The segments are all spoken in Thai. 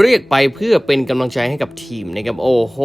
เรียกไปเพื่อเป็นกำลังใจให้กับทีมนะครับโอ้โห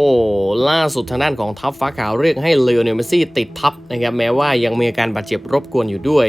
ล่าสุดทางด้านของทัพฟ้าขาวเรียกให้เลโอเนลเมซี่ติดทัพนะครับแม้ว่ายังมีอาการบาดเจ็บรบกวนอยู่ด้วย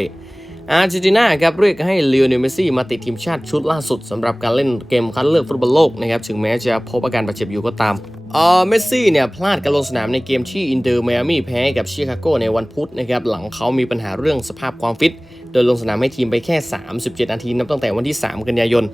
อาร์เจนตินาครับเรียกให้เลโอเนลเมซี่มาติดทีมชาติชุดล่าสุดสำหรับการเล่นเกมคัดเลือกฟุตบอลโลกนะครับถึงแม้จะพบอาการบาดเจ็บอยู่ก็ตามเออเมสซี่เนี่ยพลาดการลงสนามในเกมที่อินเตอร์ไมอามี่แพ้กับชิคาโกในวันพุธนะครับหลังเขามีปัญหาเรื่องสภาพความฟิต โดยลงสนามให้ทีมไปแค่ 37 นาทีนับตั้งแต่วันที่ 3 กันยายน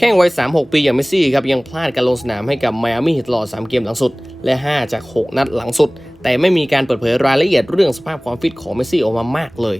แข้งวัย 36 ปีอย่างเมสซี่ครับยังพลาดการลงสนามให้กับไมอามี่ฮิตลอด3เกมหลังสุด และ 5 จาก 6 นัดหลังสุด แต่ไม่มีการเปิดเผยรายละเอียดเรื่องสภาพความฟิตของเมสซี่ออกมามากเลย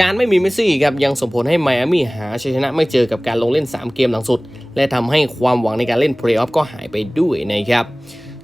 การไม่มีเมสซี่ครับยังส่งผลให้ไมอามี่หาชัยชนะไม่เจอกับการลงเล่น 3 เกมหลังสุด และทำให้ความหวังในการเล่นเพลย์ออฟก็หายไปด้วยนะครับ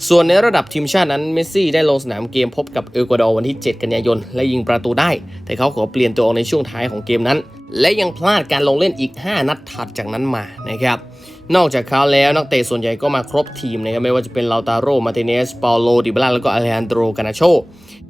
ส่วนในระดับทีมชาตินั้นเมสซี่ได้ลงสนามเกมพบกับเอกวาดอร์วันที่ 7 กันยายน และยิงประตูได้ แต่เขาขอเปลี่ยนตัวออกในช่วงท้ายของเกมนั้น และยังพลาดการลงเล่นอีก 5 นัดถัดจากนั้นมานะครับนอกจากเขาแล้วนักเตะส่วนใหญ่ก็มาครบทีมนะครับไม่ว่าจะเป็นลาตาโรมาเตเนสปาโลดิบลาแล้วก็อเลฮันโดรกานาโช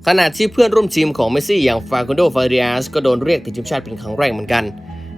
ขณะที่เพื่อนร่วมทีมของเมสซี่อย่างฟาคุนโดฟาเรียสก็โดนเรียกติดทีมชาติเป็นครั้งแรกเหมือนกัน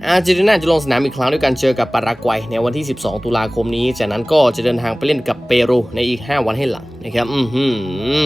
อาร์เจนตินาจะลงสนามอีกครั้งด้วยการเจอกับปารากวัยในวันที่ 12 ตุลาคมนี้ จากนั้นก็จะเดินทางไปเล่นกับเปรูในอีก 5 วันให้หลังนะครับอือหื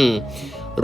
อ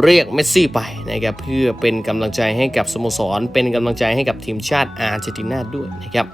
เรียกเมสซี่ไปนะครับเพื่อเป็นกำลังใจให้กับสโมสร เป็นกำลังใจให้กับทีมชาติอาร์เจนตินาด้วยนะครับ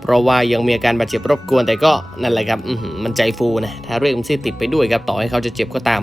เพราะว่ายังมีอาการบาดเจ็บรบกวนแต่ก็นั่นแหละครับมันใจฟูนะถ้าเรียกเมสซี่ติดไปด้วยครับต่อให้เขาจะเจ็บก็ตาม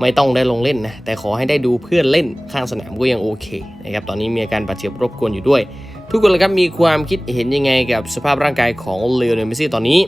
ไม่ต้องได้ลงเล่นนะ แต่ขอให้ได้ดูเพื่อนเล่นข้างสนามก็ยังโอเคนะครับ ตอนนี้มีอาการบาดเจ็บรบกวนอยู่ด้วย ทุกคนเลยครับมีความคิดเห็นยังไงกับสภาพร่างกายของเลโอเนลเมซี่ตอนนี้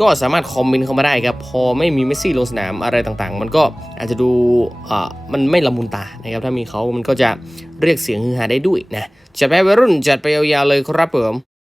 ก็สามารถคอมเมนต์เข้ามาได้ครับ พอไม่มีเมซี่ลงสนามอะไรต่างๆ มันก็อาจจะดูอ่ามันไม่ละมุนตานะครับ ถ้ามีเขามันก็จะเรียกเสียงฮือฮาได้ด้วยนะจัดไปวัยรุ่นจัดไปยาวๆเลยครับผม